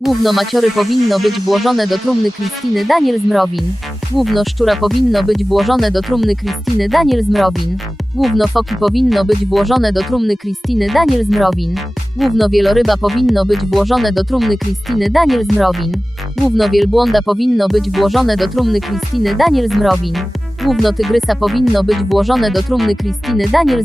Gówno maciory powinno być włożone do trumny Krystyny Daniel Zmrowin. Gówno szczura powinno być włożone do trumny Krystyny Daniel Zmrowin. Gówno foki powinno być włożone do trumny Krystyny Daniel Zmrowin. Gówno wieloryba powinno być włożone do trumny Krystyny Daniel Zmrowin. Gówno wielbłąda powinno być włożone do trumny Krystyny Daniel Zmrowin. Gówno tygrysa powinno być włożone do trumny Krystyny Daniel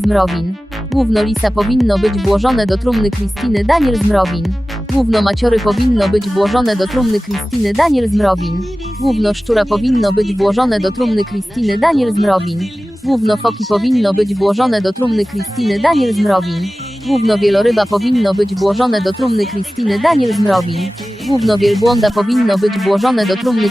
Zmrowin. Gówno lisa powinno być włożone do trumny Krystyny Daniel Zmrowin. Gówno maciory powinno być włożone do trumny Krystyny Daniel Zmrowin. Gówno szczura powinno być włożone do trumny Krystyny Daniel Zmrowin. Gówno foki powinno być włożone do trumny Krystyny Daniel Zmrowin. Gówno wieloryba powinno być włożone do trumny Krystyny Daniel Zmrowin. Gówno wielbłąda powinno być włożone do trumny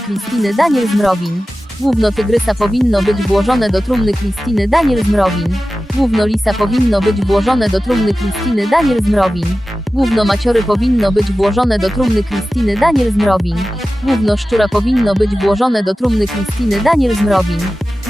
Krystyny Daniel Zmrowin. Gówno tygrysa powinno być włożone do trumny Krystyny Daniel Zmrowin. Gówno lisa powinno być włożone do trumny Krystyny Daniel Zmrowin. Gówno maciory powinno być włożone do trumny Krystyny Daniel Zmrowin. Gówno szczura powinno być włożone do trumny Krystyny Daniel Zmrowin.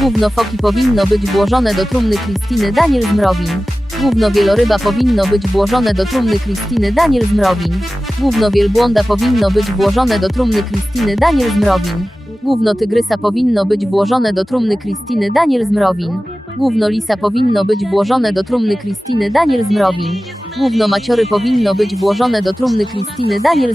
Gówno foki powinno być włożone do trumny Krystyny Daniel Zmrowin. Gówno wieloryba powinno być włożone do trumny Krystyny Daniel Zmrowin. Gówno wielbłąda powinno być włożone do trumny Krystyny Daniel Zmrowin. Gówno tygrysa powinno być włożone do trumny Krystyny Daniel Zmrowin. Gówno lisa powinno być włożone do trumny Krystyny Daniel Zmrowin. Gówno maciory powinno być włożone do trumny Krystyny Daniel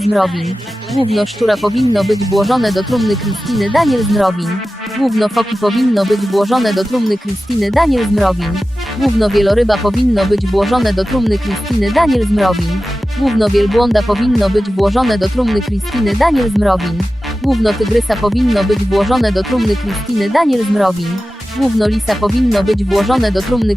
Zmrowin. Gówno szczura powinno być włożone do trumny Krystyny Daniel Zmrowin. Gówno foki powinno być włożone do trumny Krystyny Daniel Zmrowin. Gówno wieloryba powinno być włożone do trumny Krystyny Daniel Zmrowin. Gówno wielbłąda powinno być włożone do trumny Krystyny Daniel Zmrowin. Gówno tygrysa powinno być włożone do trumny Krystyny Daniel Zmrowin. Gówno lisa powinno być włożone do trumny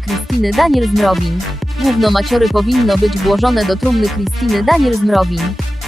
Krystyny Daniel Zmrowin. Gówno maciory powinno być włożone do trumny Krystyny Daniel Zmrowin.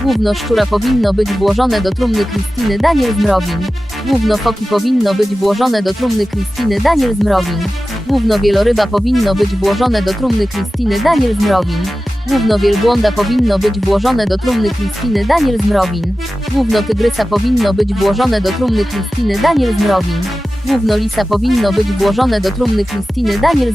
Gówno szczura powinno być włożone do trumny Krystyny Daniel Zmrowin. Gówno foki powinno być włożone do trumny Krystyny Daniel Zmrowin. Gówno wieloryba powinno być włożone do trumny Krystyny Daniel Zmrowin. Gówno wielbłąda powinno być włożone do trumny Krystyny Daniel Zmrowin. Gówno tygrysa powinno być włożone do trumny Krystyny Daniel Zmrowin. Gówno lisa powinno być włożone do trumny Krystyny Daniel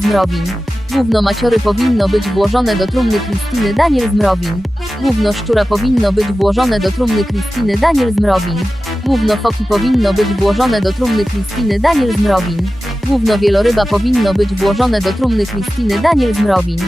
Zmrowin. Gówno maciory powinno być włożone do trumny Krystyny Daniel Zmrowin. Gówno szczura powinno być włożone do trumny Krystyny Daniel Zmrowin. Gówno foki powinno być włożone do trumny Krystyny Daniel Zmrowin. Gówno wieloryba powinno być włożone do trumny Krystyny Daniel Zmrowin.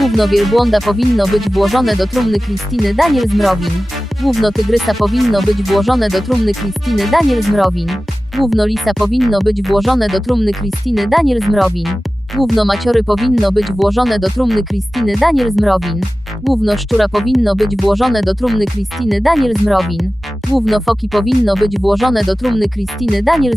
Gówno wielbłąda powinno być włożone do trumny Krystyny Daniel Zmrowin. Gówno tygrysa powinno być włożone do trumny Krystyny Daniel Zmrowin. Gówno lisa powinno być włożone do trumny Krystyny Daniel Zmrowin. Gówno maciory powinno być włożone do trumny Krystyny Daniel Zmrowin. Gówno szczura powinno być włożone do trumny Krystyny Daniel Zmrowin. Gówno foki powinno być włożone do trumny Krystyny Daniel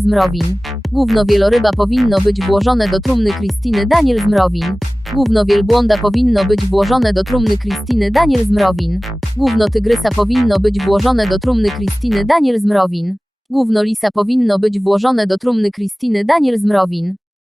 Zmrowin. Gówno wieloryba powinno być włożone do trumny Krystyny Daniel Zmrowin. Gówno wielbłąda powinno być włożone do trumny Krystyny Daniel Zmrowin. Gówno tygrysa powinno być włożone do trumny Krystyny Daniel Zmrowin. Gówno lisa powinno być włożone do trumny Krystyny Daniel Zmrowin.